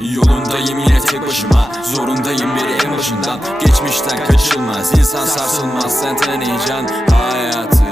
Yolumdayım yine tek başıma Zorundayım biri en başından. Geçmişten kaçılmaz insan sarsılmaz Sen tanıyacaksın hayatı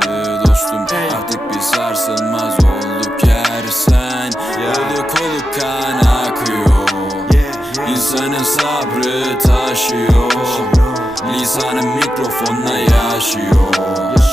dostum Artık bir sarsılmaz olduk yersen Oluk oluk kan akıyor. İnsanın sabrı taşıyor. Lisanın mikrofonla yaşıyor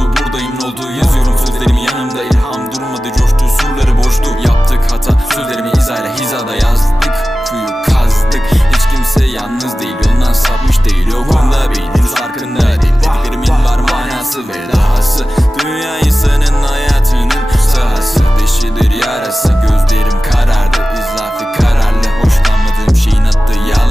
Kolcu buradayım ne oldu? Yazıyorum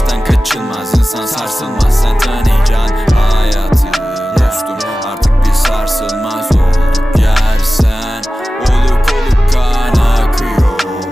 Geçmişten kaçılmaz insan sarsılmaz. Sen tanıyacaksın hayatı dostum Artık bir sarsılmaz olduk yersen Oluk oluk kan akıyor.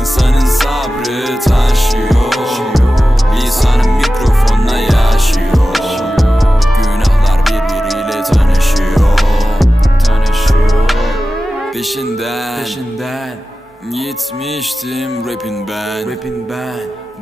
İnsanın sabrı taşıyor Lisanın mikrofonla yaşıyor. Günahlar birbiriyle tanışıyor Tanışıyor. Peşinden. Peşinden Gitmiştim rapin ben. Rapin ben.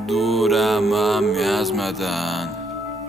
Duramam yazmadan.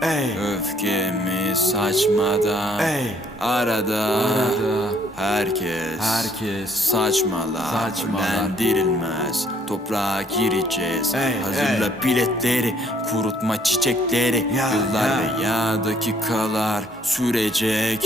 Ey. Öfkemi saçmadan. Ey. Arada, Arada Herkes Herkes Saçmalar Saçmalar. Lendirilmez Toprağa gireceğiz. Ey, Hazırla biletleri Kurutma çiçekleri. Ya, Yıllar ya. ve ya dakikalar Sürecek.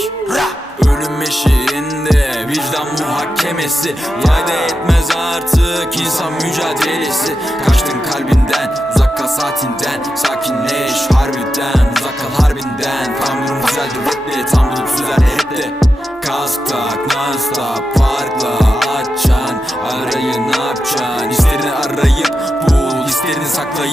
Ölüm eşiğinde vicdan muhakemesi. Fayda etmez artık insan mücadelesi. Kaçtın kalbinden uzak kal saatinden Sakinleş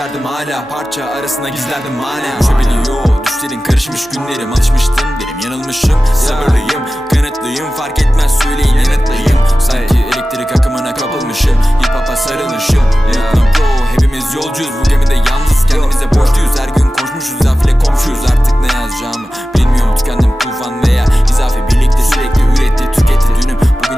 şans isterdim hala parça arasına gizlerdim hala Uçabiliyor düşlerin karışmış günlerim. Alışmıştım derim yanılmışım. Sabırlıyım kanıtlıyım. Fark etmez söyleyin yanıtlıyım Sanki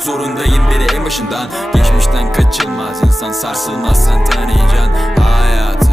Zorundayım biri en başından. Geçmişten kaçılmaz insan sarsılmaz. Sen tanıyacaksın hayatı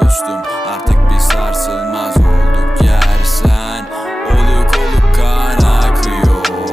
dostum. Artık bir sarsılmaz olduk. Yersen Oluk oluk kan akıyor.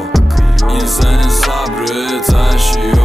İnsanın sabrı taşıyor.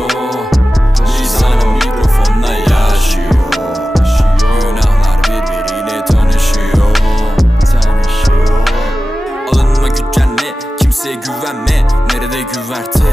Nerede güverte?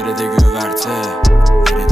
Nerede güverte? Nerede